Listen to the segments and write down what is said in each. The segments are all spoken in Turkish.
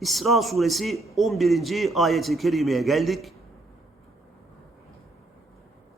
İsra suresi 11. ayeti kerimeye geldik.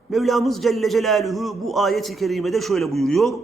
Mevlamız Celle Celaluhu bu ayeti kerimede şöyle buyuruyor.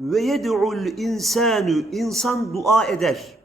Ve yed'ul insanu insan dua eder.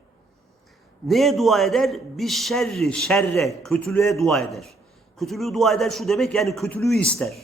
Neye dua eder? Bir şerri, şerre, kötülüğe dua eder. Kötülüğü dua eder şu demek yani kötülüğü ister.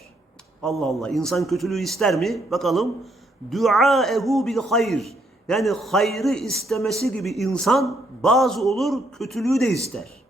Allah Allah insan kötülüğü ister mi? Bakalım. Duaehu bil hayr. Yani hayrı istemesi gibi insan bazı olur kötülüğü de ister.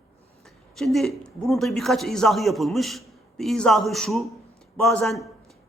Şimdi bunun da birkaç izahı yapılmış. Bir izahı şu. Bazen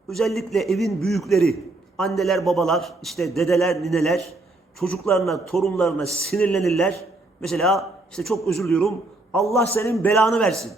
özellikle evin büyükleri, anneler, babalar, işte dedeler, nineler çocuklarına, torunlarına sinirlenirler. Mesela işte çok özür diliyorum. Allah senin belanı versin.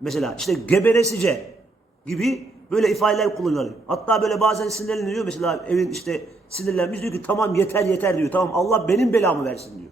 Mesela işte geberesice gibi böyle ifadeler kullanıyorlar. Hatta böyle bazen sinirleniyor. Mesela evin işte sinirlenmiş diyor ki tamam yeter yeter diyor. Tamam Allah benim belamı versin diyor.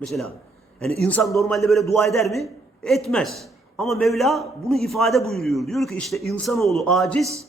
Mesela yani insan normalde böyle dua eder mi? Etmez. Ama Mevla bunu ifade buyuruyor. Diyor ki işte insanoğlu aciz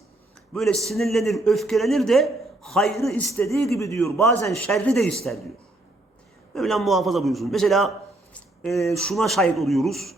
böyle sinirlenir, öfkelenir de hayrı istediği gibi diyor. Bazen şerri de ister diyor. Mevlam muhafaza buyursun. Mesela e, şuna şahit oluyoruz.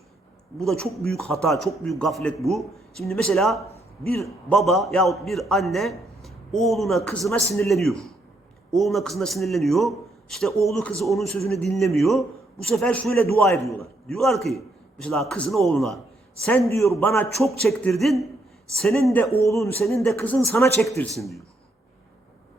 Bu da çok büyük hata, çok büyük gaflet bu. Şimdi mesela bir baba yahut bir anne oğluna kızına sinirleniyor. Oğluna kızına sinirleniyor. İşte oğlu kızı onun sözünü dinlemiyor. Bu sefer şöyle dua ediyorlar. Diyorlar ki mesela kızına oğluna sen diyor bana çok çektirdin. Senin de oğlun, senin de kızın sana çektirsin diyor.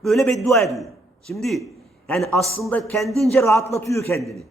Böyle beddua ediyor. Şimdi yani aslında kendince rahatlatıyor kendini.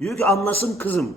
Diyor ki anlasın kızım.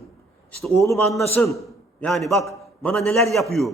İşte oğlum anlasın. Yani bak bana neler yapıyor.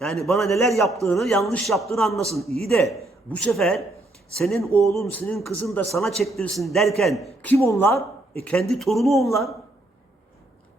Yani bana neler yaptığını, yanlış yaptığını anlasın. İyi de bu sefer senin oğlun, senin kızın da sana çektirsin derken kim onlar? E kendi torunu onlar.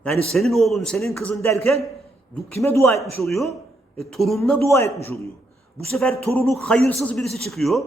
Yani senin oğlun, senin kızın derken kime dua etmiş oluyor? E torununa dua etmiş oluyor. Bu sefer torunu hayırsız birisi çıkıyor.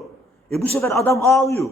E bu sefer adam ağlıyor.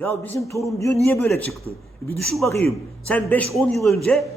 Ya bizim torun diyor niye böyle çıktı? E bir düşün bakayım. Sen 5-10 yıl önce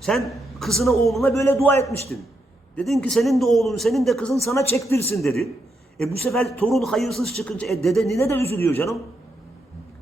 sen kızına oğluna böyle dua etmiştin. Dedin ki senin de oğlun senin de kızın sana çektirsin dedin. E bu sefer torun hayırsız çıkınca e dede nine de üzülüyor canım.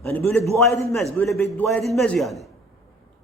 Hani böyle dua edilmez. Böyle beddua edilmez yani.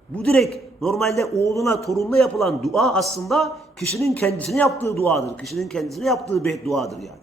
Bu direkt normalde oğluna, torununa yapılan dua aslında kişinin kendisine yaptığı duadır. Kişinin kendisine yaptığı bedduadır yani.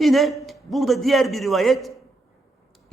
Yine burada diğer bir rivayet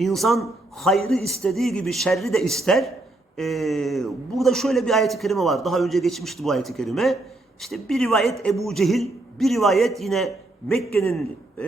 İnsan hayrı istediği gibi şerri de ister. Ee, burada şöyle bir ayet-i kerime var. Daha önce geçmişti bu ayet-i kerime. İşte bir rivayet Ebu Cehil, bir rivayet yine Mekke'nin e,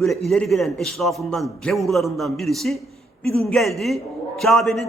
böyle ileri gelen eşrafından, gevurlarından birisi bir gün geldi Kabe'nin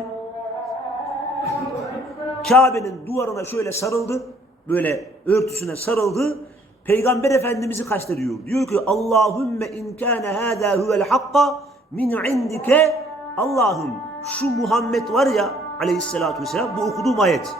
Kabe'nin duvarına şöyle sarıldı. Böyle örtüsüne sarıldı. Peygamber Efendimiz'i kastediyor. Diyor ki Allahümme in kâne hâzâ huvel hakka min indike Allah'ım şu Muhammed var ya aleyhissalatü vesselam bu okuduğum ayet.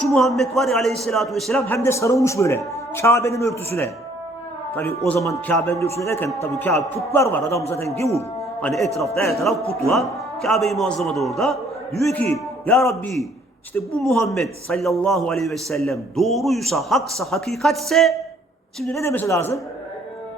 Şu Muhammed var ya aleyhissalatü vesselam hem de sarılmış böyle Kabe'nin örtüsüne. Tabi o zaman Kabe'nin örtüsüne derken tabi Kabe putlar var adam zaten gevur. Hani etrafta her taraf put var. Kabe-i Muazzama da orada. Diyor ki ya Rabbi işte bu Muhammed sallallahu aleyhi ve sellem doğruysa, haksa, hakikatse şimdi ne demesi lazım?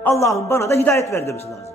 Allah'ım bana da hidayet ver demesi lazım.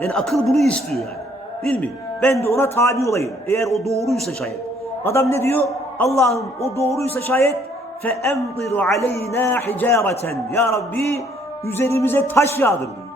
Yani akıl bunu istiyor yani. Değil mi? Ben de ona tabi olayım. Eğer o doğruysa şayet. Adam ne diyor? Allah'ım o doğruysa şayet fe emdir aleyna hicareten. Ya Rabbi üzerimize taş yağdır diyor.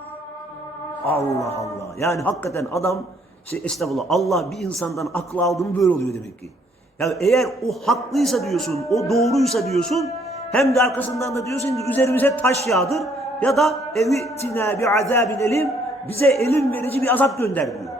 Allah Allah. Yani hakikaten adam şey estağfurullah Allah bir insandan aklı aldı mı böyle oluyor demek ki. Ya eğer o haklıysa diyorsun, o doğruysa diyorsun hem de arkasından da diyorsun ki üzerimize taş yağdır ya da evi tina bi azabin elim bize elim verici bir azap gönder diyor.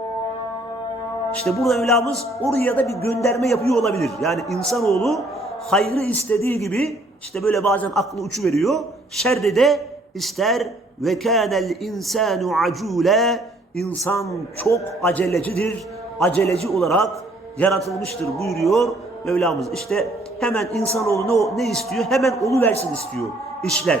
İşte burada Mevlamız oraya da bir gönderme yapıyor olabilir. Yani insanoğlu hayrı istediği gibi işte böyle bazen aklı uçu veriyor. Şerde de ister ve kânel insanu acule insan çok acelecidir. Aceleci olarak yaratılmıştır buyuruyor Mevlamız işte hemen insanoğlu ne, ne istiyor? Hemen onu versin istiyor işler.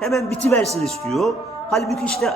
Hemen biti versin istiyor. Halbuki işte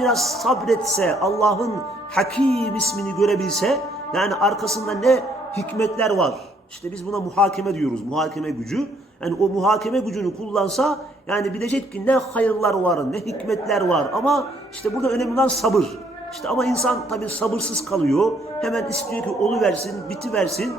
biraz sabretse, Allah'ın Hakim ismini görebilse, yani arkasında ne hikmetler var. İşte biz buna muhakeme diyoruz, muhakeme gücü. Yani o muhakeme gücünü kullansa, yani bilecek ki ne hayırlar var, ne hikmetler var. Ama işte burada önemli olan sabır. İşte ama insan tabii sabırsız kalıyor. Hemen istiyor ki olu versin, biti versin.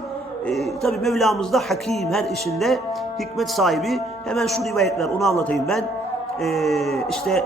Ee, tabii Mevlamız da hakim her işinde hikmet sahibi. Hemen şu rivayetler onu anlatayım ben. Ee, işte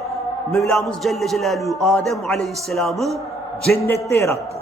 Mevlamız Celle Celaluhu Adem Aleyhisselam'ı cennette yarattı.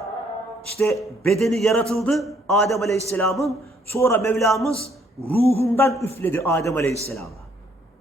İşte bedeni yaratıldı Adem Aleyhisselam'ın. Sonra Mevlamız ruhundan üfledi Adem Aleyhisselam'a.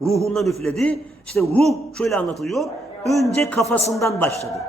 Ruhundan üfledi. İşte ruh şöyle anlatılıyor. Önce kafasından başladı.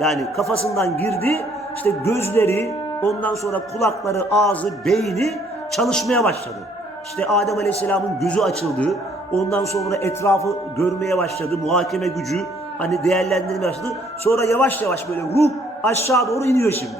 Yani kafasından girdi. İşte gözleri, ondan sonra kulakları, ağzı, beyni çalışmaya başladı. İşte Adem Aleyhisselam'ın gözü açıldı. Ondan sonra etrafı görmeye başladı. Muhakeme gücü hani değerlendirmeye başladı. Sonra yavaş yavaş böyle ruh aşağı doğru iniyor şimdi.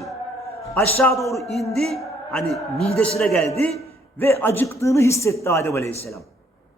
Aşağı doğru indi. Hani midesine geldi ve acıktığını hissetti Adem Aleyhisselam.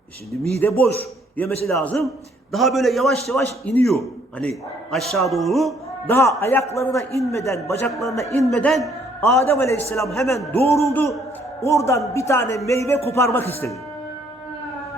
E Şimdi mide boş. Yemesi lazım. Daha böyle yavaş yavaş iniyor. Hani aşağı doğru. Daha ayaklarına inmeden, bacaklarına inmeden Adem Aleyhisselam hemen doğruldu. Oradan bir tane meyve koparmak istedi.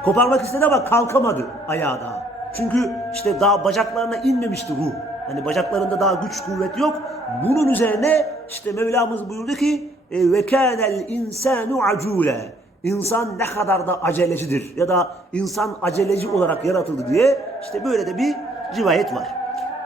Koparmak istedi ama kalkamadı ayağa daha. Çünkü işte daha bacaklarına inmemişti ruh. Hani bacaklarında daha güç kuvvet yok. Bunun üzerine işte Mevlamız buyurdu ki e, ve kânel insanu acule. İnsan ne kadar da acelecidir ya da insan aceleci olarak yaratıldı diye işte böyle de bir rivayet var.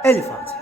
El Fatiha.